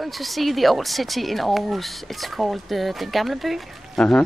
going to see the old city in Aarhus. It's called the the Gamle By, Uh huh.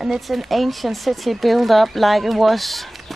and it's an ancient city built up like it was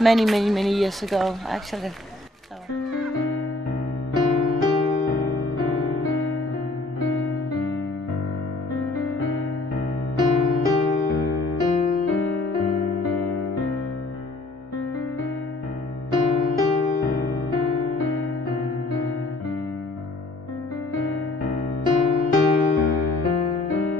many, many, many years ago, actually.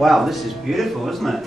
Wow, this is beautiful, isn't it?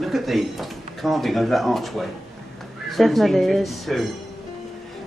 Look at the carving over that archway. Definitely is.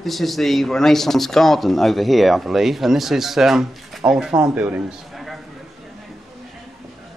This is the Renaissance garden over here, I believe, and this is um, old farm buildings.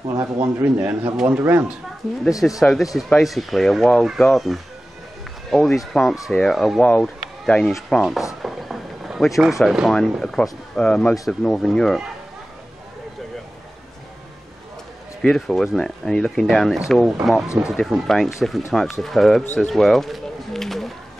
We'll have a wander in there and have a wander around. This is so. This is basically a wild garden. All these plants here are wild Danish plants, which you also find across uh, most of northern Europe. It's beautiful, isn't it? And you're looking down, it's all marked into different banks, different types of herbs as well.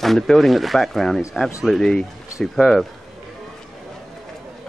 And the building at the background is absolutely superb.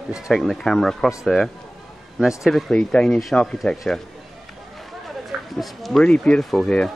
Just taking the camera across there. And that's typically Danish architecture. It's really beautiful here.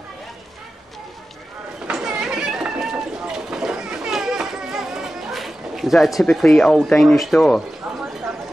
Is that a typically old Danish door?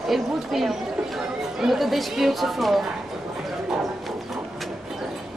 It would be. Look at this beautiful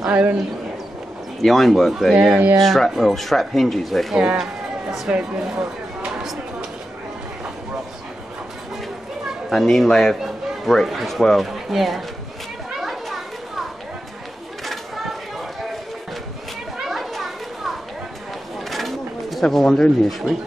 iron. The ironwork there, Yeah, yeah. yeah. Strap, well, strap hinges they're called. Yeah, that's very beautiful. And the inlay of brick as well. Yeah. Let's have a wander in here, shall we?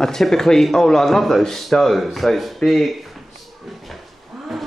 I typically, oh, I love those stoves, those big.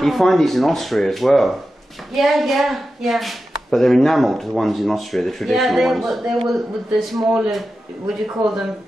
You find these in Austria as well, Yeah, yeah, yeah. but they're enamelled, the ones in Austria, the Yeah, traditional they ones. will, they will with the smaller, what do you call them?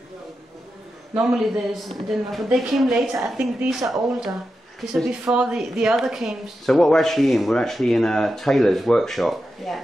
Normally there's, but they came later. I think these are older. These are before the, the other came. So what we're actually in, we're actually in a tailor's workshop, Yeah.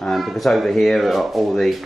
um, because over here are all the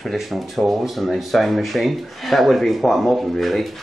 traditional tools and the sewing machine. That would have been quite modern, really.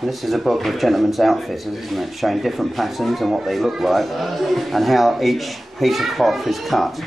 And this is a book of gentlemen's outfitters, isn't it? Showing different patterns and what they look like, and how each piece of cloth is cut.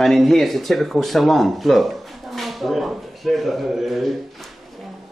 And in here is a typical salon. Look,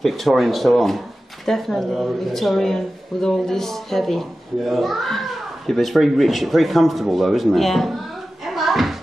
Victorian salon. Definitely Victorian with all this heavy. Yeah, but it's very rich, It's very comfortable though, isn't it? Yeah.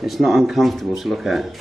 It's not uncomfortable to look at.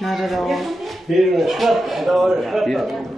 Not at all. Beautiful.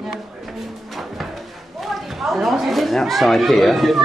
And also this, And outside here, look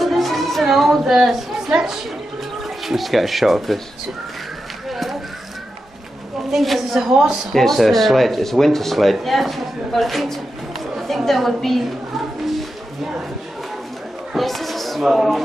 at this. This is an old uh, sledge. let's get a shot of this. I think this is a horse. Yeah, it's a uh, sled, it's a winter sled. Yeah, but I think I think that would be. Yes, this is for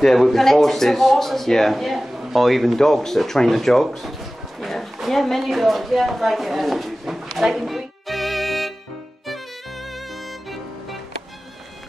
Yeah, the connected horses. horses. Yeah. yeah. Or even dogs that train the dogs. Yeah, many dogs. Yeah, like uh, like in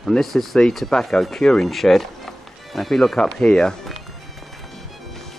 And this is the tobacco curing shed. And if we look up here,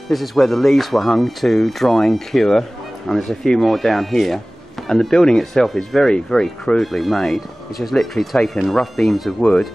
this is where the leaves were hung to dry and cure. And there's a few more down here. And the building itself is very, very crudely made. It's just literally taken rough beams of wood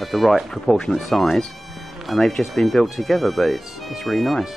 of the right proportionate size and they've just been built together, but it's, it's really nice.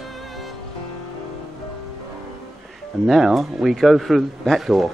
And now we go through that door.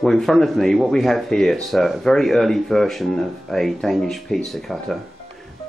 Well, in front of me, what we have here is a very early version of a Danish pizza cutter.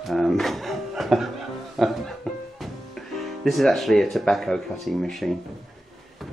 Um, this is actually a tobacco cutting machine,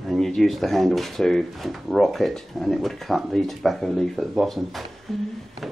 and you'd use the handles to rock it, and it would cut the tobacco leaf at the bottom.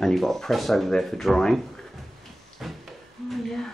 And you've got a press over there for drying. Oh yeah.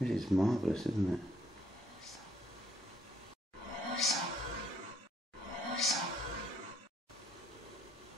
This is marvellous, isn't it?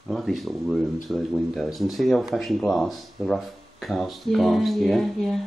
I love these little rooms with those windows. And see the old fashioned glass, the rough cast Yeah, glass yeah, here? yeah.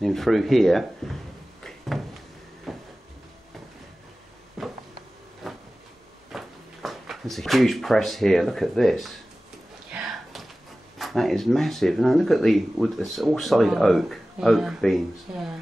Then through here. There's a huge press here. Look at this. Yeah. That is massive. And look at the wood. It's all solid Wow. oak, Yeah. oak beams. Yeah.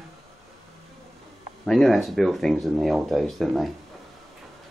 They knew how to build things in the old days, didn't they?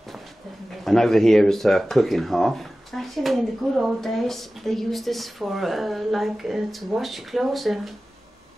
Definitely. And over here is a cooking hearth. Actually, in the good old days, they used this for uh, like uh, to wash clothes in.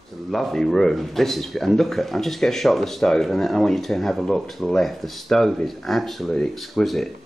It's a lovely room. This is and look at. I'll just get a shot of the stove, and then I want you to have a look to the left. The stove is absolutely exquisite.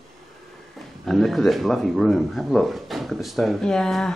And look at that lovely room. Have a look. Look at the stove. Yeah.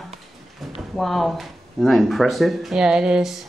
Wow. Isn't that impressive? Yeah, it is.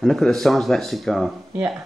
And look at the size of that cigar. Yeah.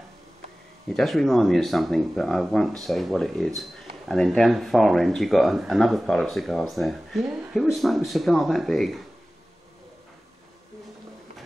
It does remind me of something, but I won't say what it is. And then down the far end, you've got an, another pile of cigars there. Yeah. Who would smoke a cigar that big?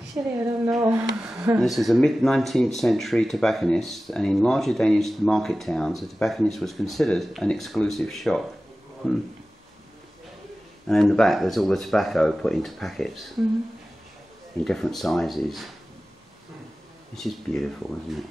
Actually, I don't know. This is a mid 19th century tobacconist, and in larger Danish market towns, a tobacconist was considered an exclusive shop. Hmm. And in the back, there's all the tobacco put into packets Mhm. in different sizes. This is beautiful, isn't it?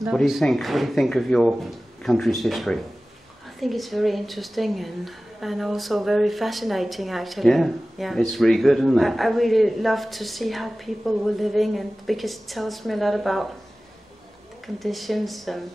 What do you think? What do you think of your country's history? I think it's very interesting and and also very fascinating. Actually. Yeah, Yeah. it's really good, isn't I, it? I really love to see how people were living and because it tells me a lot about the conditions and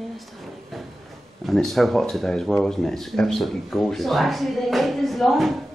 yeah stuff like that. And it's so hot today as well, isn't it? It's absolutely gorgeous. So actually, they made this long,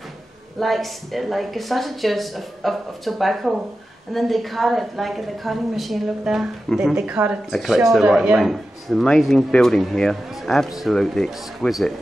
like uh, like sausages of, of, of tobacco, and then they cut it like in the cutting machine. Look there, they, Mhm. they cut it They collect the right yeah. length. It's an amazing building here. It's absolutely exquisite.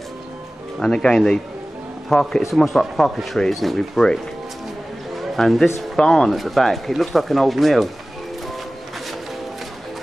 And again, the park, it's almost like parquetry, isn't it, with brick. And this barn at the back, it looks like an old mill.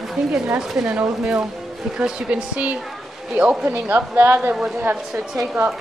I think it has been an old mill because you can see the opening up there. They would have to take up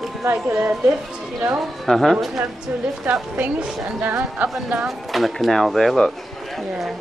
with like a lift, you know. Uh-huh. They would have to lift up things and down, up and down. And the canal there, look. Yeah.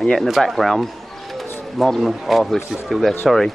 And yet in the background, modern Aarhus is still there, sorry.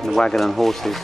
And the wagon and horses.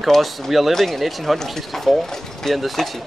because we are living in 1864 here in the city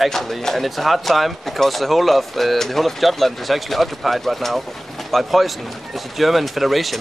actually and it's a hard time because the whole of uh, the whole of Jutland is actually occupied right now by Preußen it's a German federation.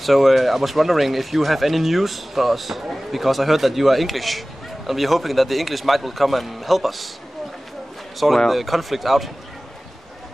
So uh, I was wondering if you have any news for us because I heard that you are English and we're hoping that the English might will come and help us sorting Well- the conflict out.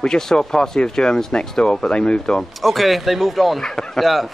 We just saw a party of Germans next door, but they moved on. okay they moved on. Yeah.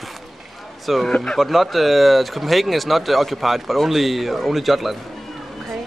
So but not uh, Copenhagen is not uh, occupied but only uh, only Jutland.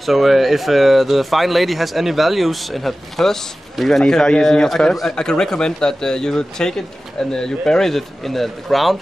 So uh, if uh, the fine lady has any values in her purse, Have you got any I can, values in uh, your I purse? Can, I, can recommend that uh, you will take it and uh, you bury it in the, the ground.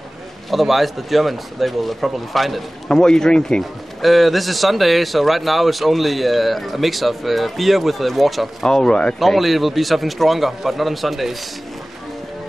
Otherwise, the Germans they will probably find it. And what are you drinking? Uh, this is Sunday, so right now it's only uh, a mix of uh, beer with uh, water. Oh, right, okay. Normally it will be something stronger, but not on Sundays.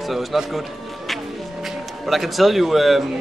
So it's not good. But I can tell you, um,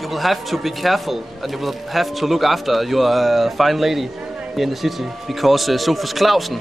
you will have to be careful and you will have to look after your uh, fine lady in the city because uh, Sofus Clausen,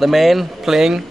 the man playing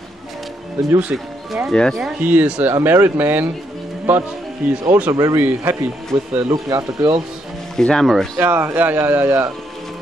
the music, Yeah. Yes. Yeah. he is uh, a married man, but he is also very happy with uh, looking after girls. He's amorous. Yeah, yeah, yeah, yeah, yeah.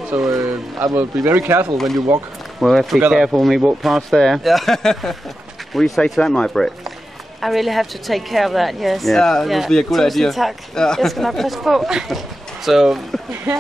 So uh, I will be very careful when you walk. We'll have to be careful when we walk past there. Yeah. What do you say to that, Majbritt? I really have to take care of that. Yes. Yeah. Yeah, it would be a good Tusind idea. tak. Jeg skal nok passe på. So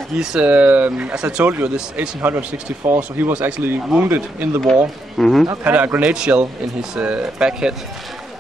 he's, um, as I told you, this 1864. So he was actually wounded in the war. Had a grenade shell in his uh, back head.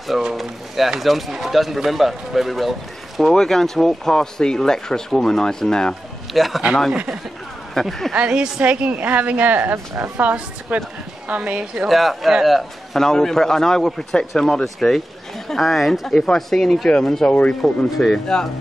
So yeah, he doesn't he doesn't remember very well. Well, we're going to walk past the lecturous womanizer now. Yeah. And I'm, And he's taking, having a, a, a fast grip on me. So, Yeah, yeah, yeah. and I will, and I will protect her modesty. and if I see any Germans, I will report them to you. Yeah.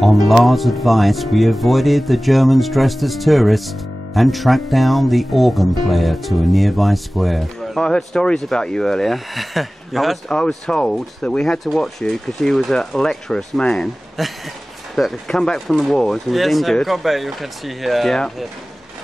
On Lars' advice, we avoided the Germans dressed as tourists and tracked down the organ player to a nearby square. I heard stories about you earlier. I, was, I was told that we had to watch you because you was a lecturous man that had come back from the wars and was injured, Yes, back. You can see here. Yeah.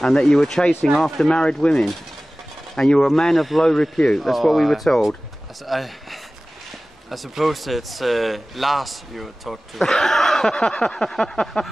and that you were chasing after married women. And you were a man of low repute. That's what we Oh, were told. Altså, I, I suppose it's uh, Lars you talked to.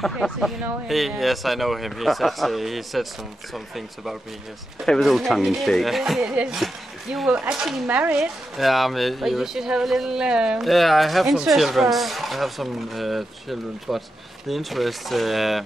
Okay, so you know him. he, yeah. yes, I know him. He said uh, he said some some things about me. Yes. It was all tongue in Yes, cheek. You were actually married, Yeah, I mean, but you- you should have a little. Um, yeah, I have some children. I have some uh, children, but the interest uh,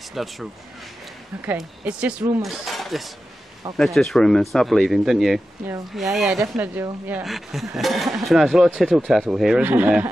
is not true. Okay, it's just rumors. Yes. Okay. That's just rumours. I believe him, didn't you? No. Yeah, yeah, I definitely do. Yeah. You know, there's a lot of tittle tattle here, isn't there?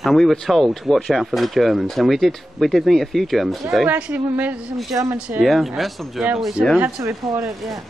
and we were told to watch out for the Germans, and we did. We did meet a few Germans Yeah, today. we actually we met some Germans here. Yeah. You met some Yeah, we, Germans. so Yeah. we have to report it. Yeah.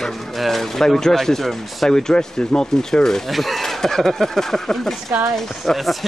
Uh, we they were dressed like as Germans. they were dressed as modern tourists. In disguise. Yes.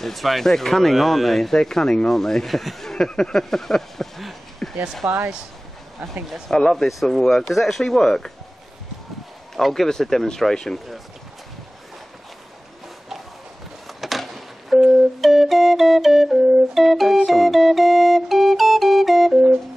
They're trying They're to, cunning, uh, aren't they? They're cunning, aren't they? They're spies. I think that's. I love this. Little, uh, does it actually work? I'll give us a demonstration. Excellent.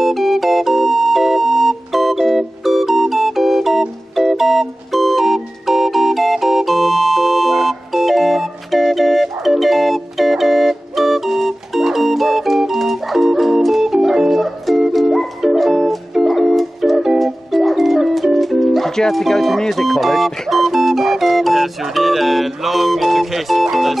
Did you have to go to music college? Yes, you need a long education for this.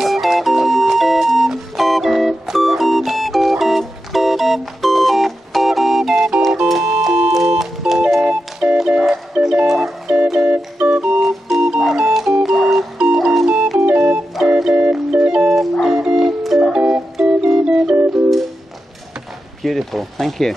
Beautiful, thank you.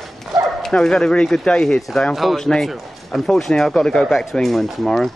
No, we've had a really good day here today. Oh, unfortunately, too. Unfortunately, I've got to go back to England tomorrow.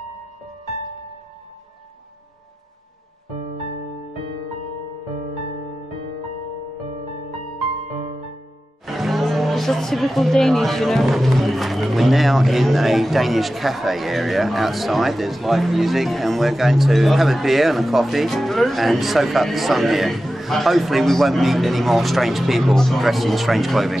It's typical Danish, you know. We're now in a Danish cafe area outside. There's live music, and we're going to have a beer and a coffee and soak up the sun here. Hopefully, we won't meet any more strange people dressed in strange clothing.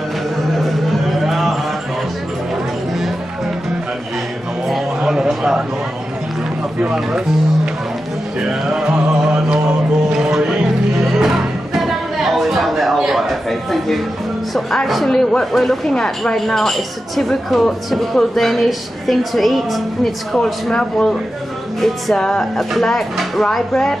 So actually, what we're looking at right now is a typical typical Danish thing to eat, and it's called smørbrød. It's a, a black rye bread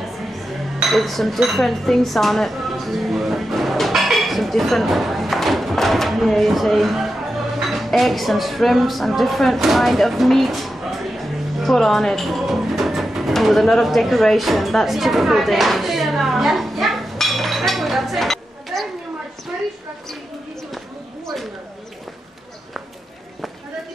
with some different things on it. Some different, yeah, you say, eggs and shrimps and different kind of meat put on it, with a lot of decoration. That's typical Danish.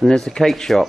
And there's the cake shop.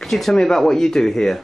Could you tell me about what you do here?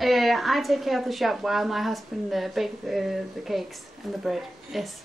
Uh, I take care of the shop while my husband uh, bakes uh, the cakes and the bread. Yes.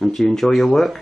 And do you enjoy your work?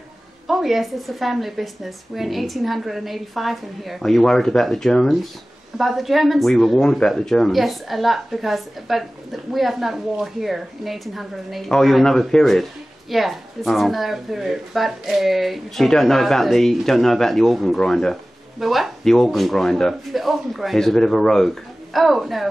Oh yes, it's a family business. We're in 1885 in here. Are you worried about the Germans? About the Germans? We were warned about the Germans. Yes, a lot because, but we have not war here in 1885. Oh, you're another period. Yeah, this Oh. is another period. But uh, So you don't know about the you don't know about the organ grinder. the what? The organ grinder. The organ grinder. He's a bit of a rogue. Oh no,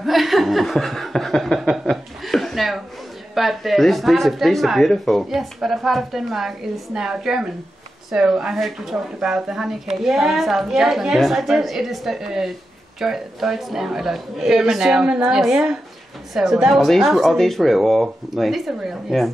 no. But uh, These- a part these are- of these are Denmark- beautiful. Yes, but a part of Denmark is now German. So I heard you talked about the honey cake Yeah, from South yeah, Jutland. yes, Yeah. I did. But it is the, uh, Deutsch now, or It German is now. German now, yes. yeah. So, So that uh, Are was these after are these real or they? these are real. Yeah.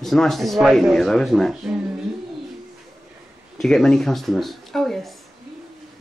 It's a nice display in here though, isn't it? Mm-hmm. Do you get many customers? Oh yes.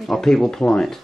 Are people polite?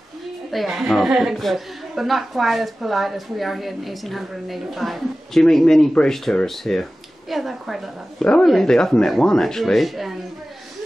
They are, Oh, Good. But not quite as polite as we are here in 1885. Do you meet many British tourists here? Yeah, they're quite a lot. Oh, Yeah. really? I haven't met one actually. British and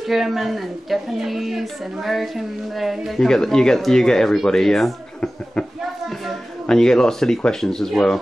German and Japanese and American. They, they You get from you get the you get everybody, Yes, yeah. and you get a lot of silly questions as well.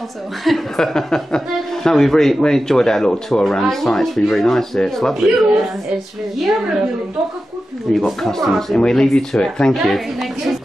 Also, No, we've really we enjoyed our little tour around the site. It's been really nice here. It's lovely. Yeah, it's really, really lovely. And you've got customers, and we leave you to it. Thank you.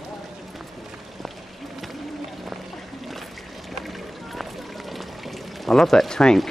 I love that tank.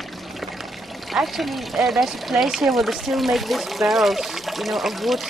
Actually, uh, there's a place here where they still make these barrels, you know, of wood.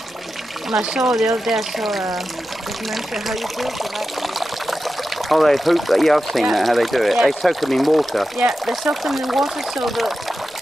And I saw the other day, I saw a documentary how you them actually. Oh, they hoop. Yeah, I've seen Yeah. that. How they do it. Yeah. They soak them in water. Yeah, they soak them in water so the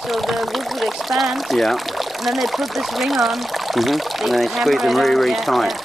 so the wood would expand, Yeah. and then they put this ring on. hmm They And then they squeeze them really, really yeah, tight.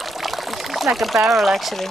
It's just like a barrel actually.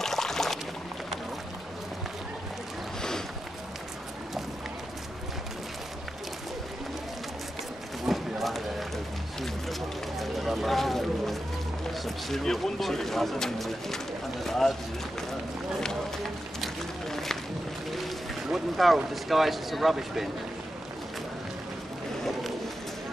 Disguised as a rubbish bin.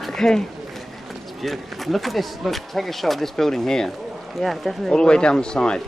Okay. It's beautiful. Look at this. Look, take a shot of this building here, Yeah, definitely. all the way will. down the side.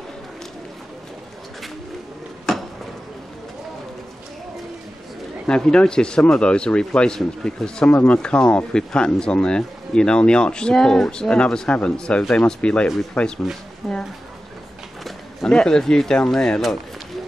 Now, if you notice, some of those are replacements because some of them are carved with patterns on there, you know, on the arch Yeah, supports, and others haven't. So they must be later replacements. Yeah. And look at the view down there. Look,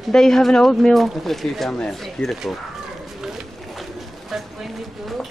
There you have an old mill. look at the view down there. It's beautiful.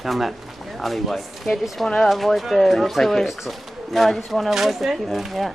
Down that alleyway. Yeah, I just want to avoid the, Then the take it tourists. across. No, I just want to avoid the people. Yeah.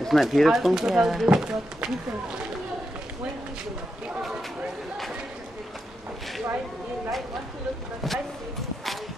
Isn't that beautiful? yeah.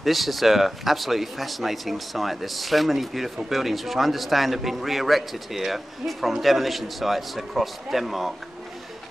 This is a absolutely fascinating site. There's so many beautiful buildings, which I understand have been re-erected here from demolition sites across Denmark.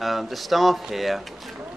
Um, the staff here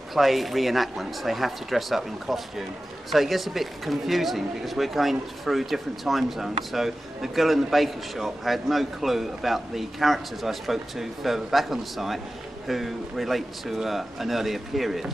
play reenactments. They have to dress up in costume. So it gets a bit confusing because we're going through different time zones. So the girl in the baker shop had no clue about the characters I spoke to further back on the site who relate to uh, an earlier period.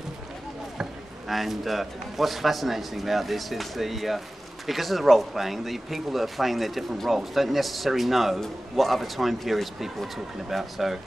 And uh, what's fascinating about this is the uh, because of the role playing, the people that are playing their different roles don't necessarily know what other time periods people are talking about. So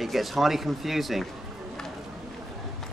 it gets highly confusing.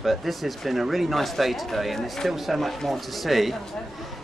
But this has been a really nice day today, and there's still so much more to see.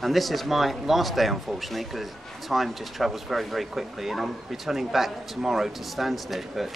And this is my last day, unfortunately, because time just travels very, very quickly. And I'm returning back tomorrow to Stansted. But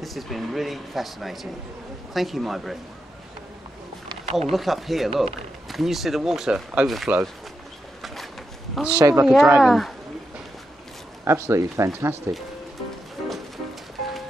this has been really fascinating. Thank you, Majbritt. Oh, look up here, look. Can you see the water overflow? It's shaped Oh, like a oh, dragon. Absolutely fantastic.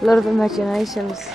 A lot of imaginations.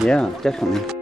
Yeah, definitely.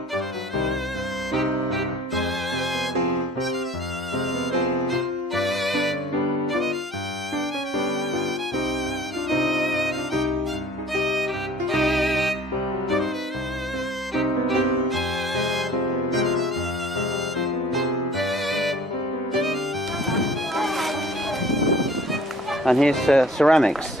And here's uh, ceramics.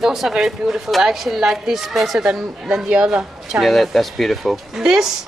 Those are very beautiful. I actually like this better than, than the other china. Yeah, that, that's beautiful. This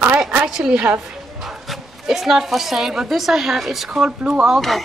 I actually have. It's not for sale, but this I have. It's called Blue Alga.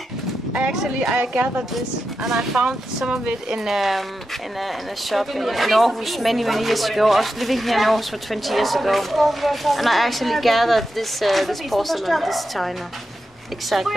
I actually I gathered this and I found some of it in um, in, a, in a shop in, in Aarhus many many years ago. I was living here in Aarhus for 20 years ago, and I actually gathered this uh, this porcelain, this china. Exactly.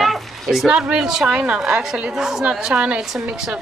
It's got- not real china. Actually, this is not china. It's a mix of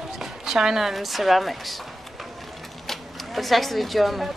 china and ceramics. But it's actually German.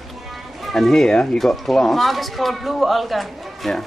And here you got glass. Mark is called Blue Olga. Yeah.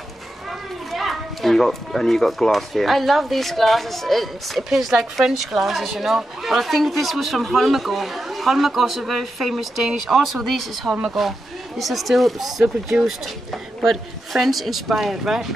And you got and you got glass here. I love these glasses. It's, it appears like French glasses, you know. But I think this was from Holmegård. Holmegård is a very famous Danish. Also, this is Holmegård. These are still still produced, but French inspired, right?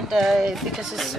And uh, because it's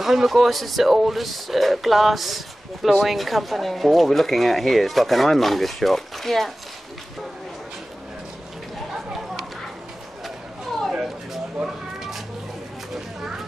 Holmegård is the oldest uh, glass blowing company. Well, what we're looking at here is like an ironmonger's shop. Yeah.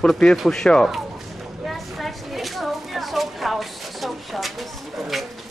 What a beautiful shop. Yes, actually a soap, a soap house, a soap shop. This,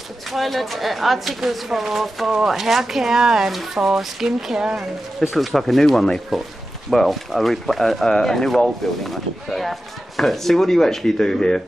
the toilet uh, articles for, for hair care and for skin care. And, This looks like a new one they've put. Well, a, repl- a, a, Yeah. a new old building, I should say. yeah. See, what do you actually do here?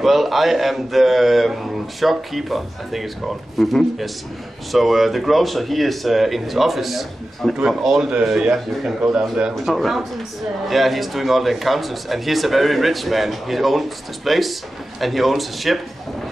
Well, I am the um, shopkeeper, I think it's called. Mm-hmm. Yes. So uh, the grocer, he is uh, in his office doing all the. Yeah, you can go down there. With Oh, right. Uh, Yeah, he's doing all the accountants, and he's a very rich man. He owns this place, and he owns a ship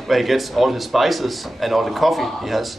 where he gets all his spices and all the coffee he has.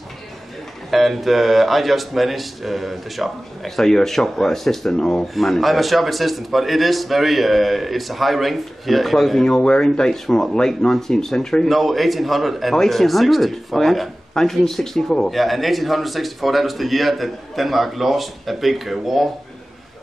And uh, I just managed uh, the shop. So you're a shop uh, assistant or manager? I'm a shop assistant, but it is very. Uh, it's a high rank here. the clothing in, uh, you're wearing dates from what, late 19th century? No, 1800 and Oh, 1800? 64, Oh, yeah. yeah. 164? Yeah, and 1864, that was the year that Denmark lost a big uh, war,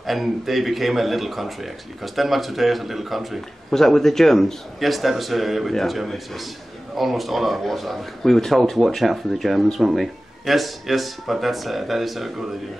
and they became a little country actually, because Denmark today is a little country. Was that with the Germans? Yes, that was uh, with Yeah. the Germans. Yes, almost all our wars are. We were told to watch out for the Germans, weren't we? Yes, yes, but that's uh, that is a good idea.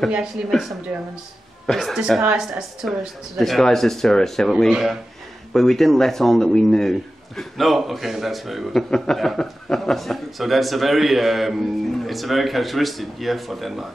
we- we actually met some Germans. Disguised as tourists today. Disguised as tourists, haven't we? Yeah. But we didn't let on that we knew. No, okay, that's very good. Yeah. so that's a very um, it's a very characteristic year for Denmark.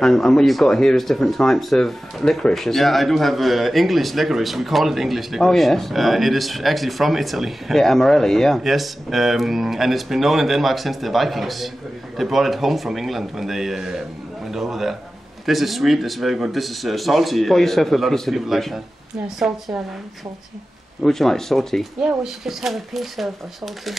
Uh, And, and what you've got here is different types of licorice, isn't yeah, it? I do have uh, English licorice. We call it English licorice. Oh, yes. Uh, it is actually from Italy. Yeah, Amarelli, yeah. Yes, um, and it's been known in Denmark since the Vikings. They brought it home from England when they um, went over there. This is sweet. It's very good. This is uh, salty. Pour yourself a lot piece of people like licorice. that. Yeah, salty. I like salty. Would you like salty? Yeah, we should just have a piece of, of salty.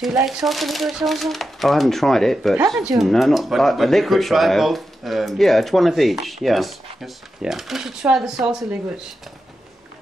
Do you like salty licorice also? Oh, I haven't tried it, but Haven't you? No, not But, uh, but the you could licorice. I try have. both. Um, Yeah, it's one of each. Yeah, Yes. Yes. yeah. You should try the salty licorice.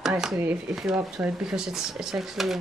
Actually, if, if you're up to it, because it's it's actually.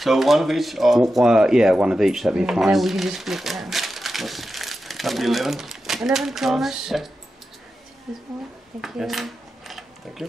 So one of each, or Well, uh, yeah, one of each. That'd be fine. then we can just split it out. that'll be eleven. Eleven kroners. Yeah. Thank you. Yes. Thank you.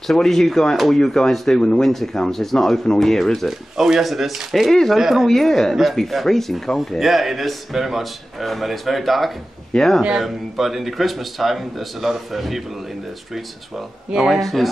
So, what did you guys, all you guys do when the winter comes? It's not open all year, is it? Oh yes, it is. It is open Yeah. all year. It must Yeah, be yeah. freezing cold here. Yeah, it is very much, um, and it's very dark. Yeah. Yeah. Um, but in the Christmas time, there's a lot of uh, people in the streets as well. Yeah. Oh, excellent.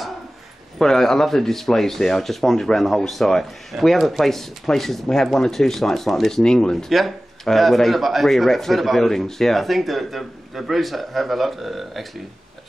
Well, I, I love the displays there. I just wandered around the whole site. We have a place, places. We have one or two sites like this in England. Yeah. Uh, yeah, where they heard about- I've re-erected the about it. buildings, yeah. I think the, the, the British have a lot, uh, actually,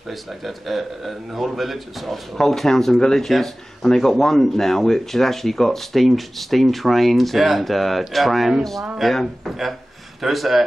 places like that, uh, and whole villages also. Whole towns and villages, and they've got one now which has actually got steam steam trains Yeah. and uh, Yeah. trams. Oh, wow. Yeah. Yeah, there's a,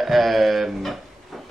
um,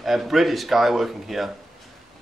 a British guy working here.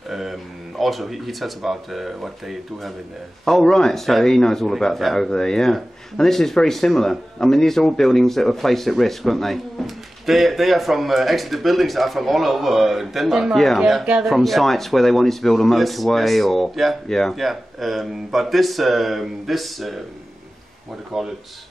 Um, also, he, he tells about uh, what they do have in there. Oh right, so Yeah. he knows all about that Yeah. over there. Yeah. And this is very similar. I mean, these are all buildings that were placed at risk, weren't they? They, they are from, uh, actually, the buildings are from all over Denmark. Denmark, Yeah. yeah, gathered From here. sites where they wanted to build a motorway yes. or Yeah, yeah. yeah. Um, but this, um, this, um, what do you call it?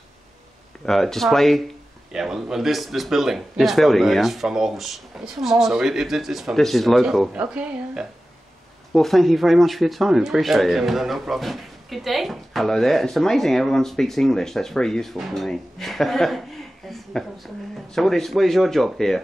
Uh, display. Yeah, well, well this, this building. This building, from, uh, yeah. is from Aarhus. It's from Mars. So it, it, it- it's from. This is uh, local. Okay, yeah. Well, thank you very much for your time. I appreciate Yeah, it. no, no problem. Good day. Hello there. It's amazing everyone speaks English. That's very useful for me. So what is what is your job here?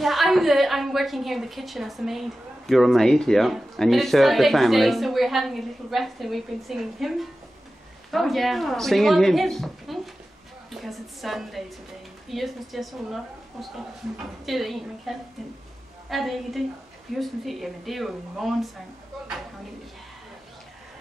Yeah, I'm the I'm working here in the kitchen as a maid. You're a maid, yeah, and you it's serve Sunday the family. today, so we're having a little rest and we've been singing hymn. Oh yeah, Would Singing want hymns? hymn? Hmm? Because it's Sunday today. I synes, det er solen op, måske. Det er det en, man kan. Er det ikke det? Jeg synes, det, jamen, det er jo en morgensang.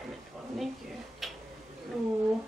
Men tror den ikke? Jo.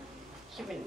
Jamen.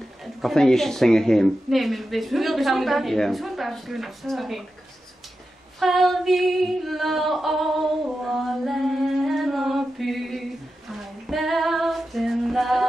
Ja, du I think you should sing a hymn. Nej, men hvis hun, Nu hvis kommer hun, det bare, her. hvis hun bare begynder, så... Okay. Fred hviler over land og by, ej verden larmer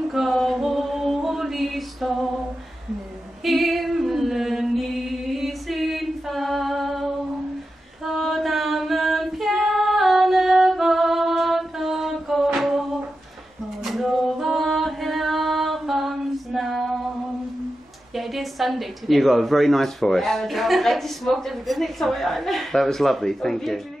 You got a very nice voice. Ja, men det var rigtig smukt. Jeg begyndte ikke i øjnene. That was lovely. Thank you.